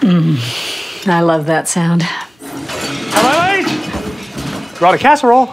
Mm. I love that sound. Am I late? Brought a casserole.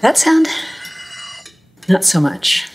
That sound? Not so much.